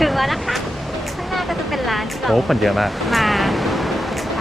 ถึงแล้วนะคะ ข้างหน้าก็จะเป็นร้านที่เราโอ้คนเยอะมาก มาท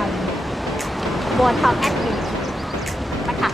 ำบัวทองแอดมินนะคะ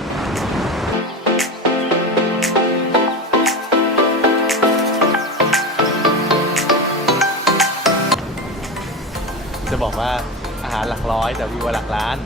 จะบอกว่าอาหารหลักร้อยแต่วิวหลักล้าน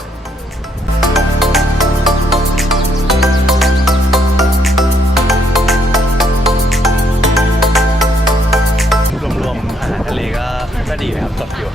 ก็ดีนะครับสดอยู่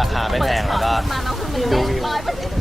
ราคาไม่แพงแล้วก็ดูวิว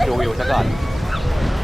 ดูวิวซะก่อน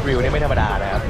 วิวนี่ไม่ธรรมดานะครับ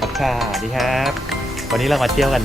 ครับค่ะสวัสดีครับ วันนี้เรามาเที่ยวกัน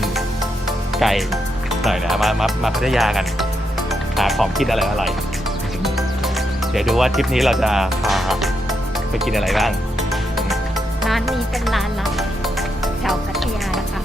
ไกลหน่อยนะครับมามามาพัทยากัน หาของกินอะไรอร่อยเดี๋ยวดูว่าทริปนี้เราจะพาไปกินอะไรบ้าง ร้านนี้เป็นร้านลับแถวพัทยานะคะ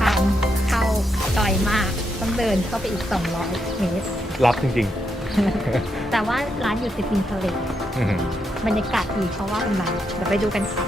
ทางเข้าดอยมากต้องเดินเข้าไปอีก 200 เมตร รับจริงแต่ว่าร้านอยู่ติดริมทะเลๆอื้อหือบรรยากาศดีเพราะว่าเป็นมาเดี๋ยวไปดูกันค่ะ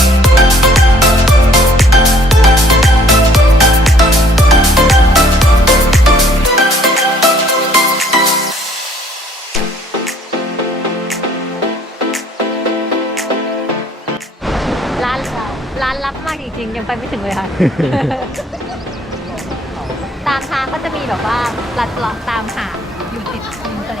ตามทางก็จะมีแบบว่าลัดเลาะตามหาดอยู่ติดริมทะเล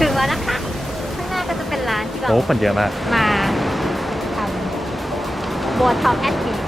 ถึงแล้วนะคะ ข้างหน้าก็จะเป็นร้านที่เราโอ้คนเยอะมาก มาทำ บัวทองแอดมิน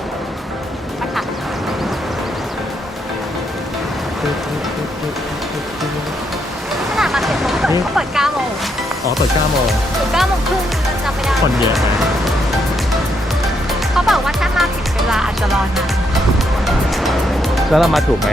นะคะขนาดมาเจ็ดโมงเปิดเขาเปิดเก้าโมงอ๋อเปิด9โมงเปิดเก้าโมงครึ่งจำไม่ได้คนเยอะนะเขาบอกว่าถ้ามาผิดเวลาอาจจะรอนานแล้วเรามาถูกไหม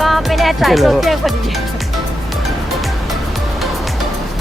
ก็ไม่แน่ใจไม่รู้โซเชียลพอดี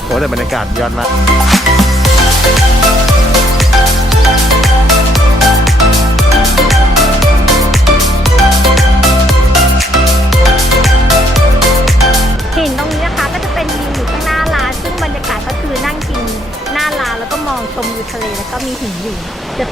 โอ้แต่บรรยากาศยอดมาก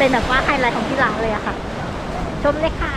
เป็นแบบว่าไฮไลท์ของที่ร้านเลยอะค่ะ ชมเลยค่ะ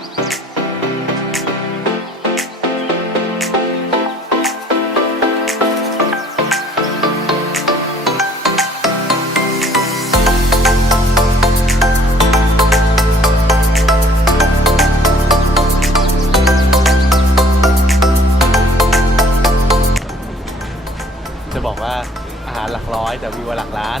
ว่าอาหารหลักร้อย แต่วิวหลักล้าน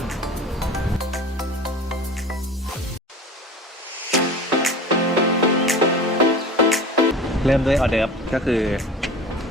เริ่มด้วยออเดิร์ฟก็คือ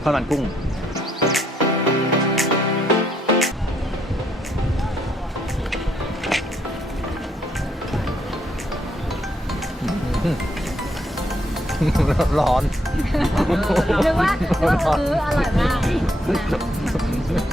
ข้าวมันกุ้ง ร้อน หรือว่าหรือว่าซื้ออร่อยมาก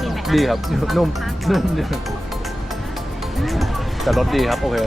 กินไหมคะดีครับนุ่มนุ่มดีแต่รสดีครับ โอเค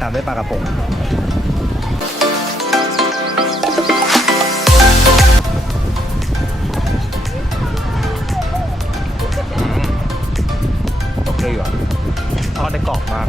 ตามด้วยปลากระพง มาก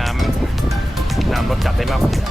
น้ำน้ำรสจัดได้มากกว่านี้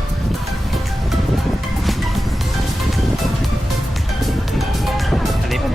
อันนี้เป็น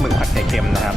หมึกผัดไข่เค็มนะครับ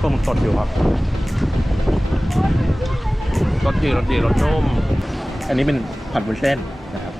ปลาหมึกสดอยู่ครับ รสดีรสดีรสนุ่ม อันนี้เป็นผัดบุนเส้นนะครับ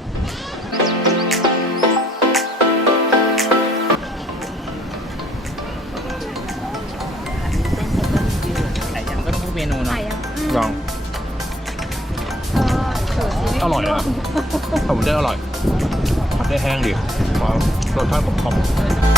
หลายอย่างก็ต้องทุกเมนูเนาะไข่อะอืมลอง อร่อยนะครับผมได้อร่อยผัดได้แห้งดีเพราะรสชาติกลมกล่อม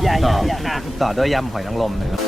ออใหญ่ใหต่อญ่ใหญ่ค่ะ ต่อด้วยยำหอยนางรมนะครับ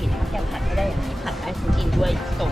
นี่นะแกผัดไม่ได้อย่างนี้ผัดให้คุณกินด้วยส่ง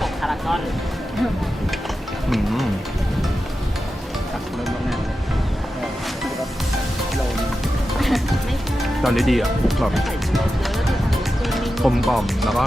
ส่งพารากอนอืมกับลมลงงานลมตอนนี้ดีอะแบบใส่ชูรสเยอะแล้วดูทำเส้นนิ่มกลมกล่อมแล้วก็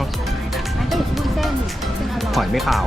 มันก็อยู่ที่วุ้นเส้นซึ่งอร่อยหอยไม่ขาว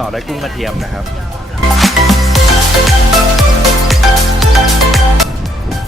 ต่อด้วยกุ้งกระเทียมนะครับ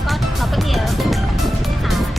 ก็เขาก็เดียวไม่ขาวอะ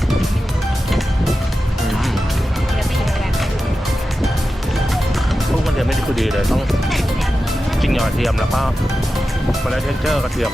อืมเดี๋ยวไปดูกันกุ้งกระเทียมไม่ได้คือดีเลยต้องแต่โรงแรมนั้นจริงหยอดกระเทียมแล้วก็มาแล้วเทนเจอร์กระเทียม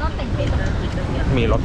ก็เป็นเป็นมีรส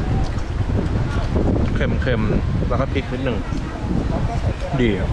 เค็มๆแล้วก็พริกนิดหนึ่งดีอะ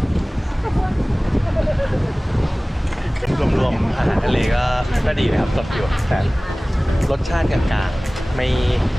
รวมๆอาหารทะเลก็ก็ดีนะครับสดอยู่แต่รสชาติกลางๆไม่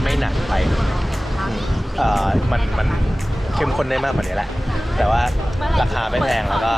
ไม่หนักไปมเอ่อมันมันเข้มข้นได้มากกว่านี้แหละ แต่ว่าราคาไม่แพงแล้วก็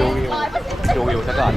ดูวิวดูวิวซะก่อน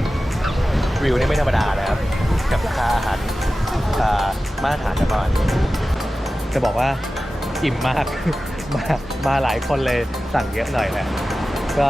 วิวนี่ไม่ธรรมดานะครับ กับค่าอาหารมาตรฐานประมาณจะบอกว่าอิ่มมาก มามาหลายคนเลยสั่งเยอะหน่อยแหละก็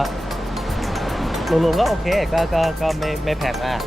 รวมๆก็โอเคก็ก็ก็ไม่ไม่แพงมาก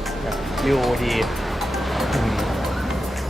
วิวดีอืม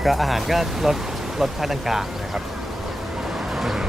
ก็อาหารก็รสรสชาติกลางๆนะครับอืม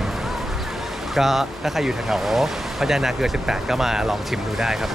ก็ถ้าใครอยู่แถวๆพัทยานาเกลือ 18 ก็มาลองชิมดูได้ครับ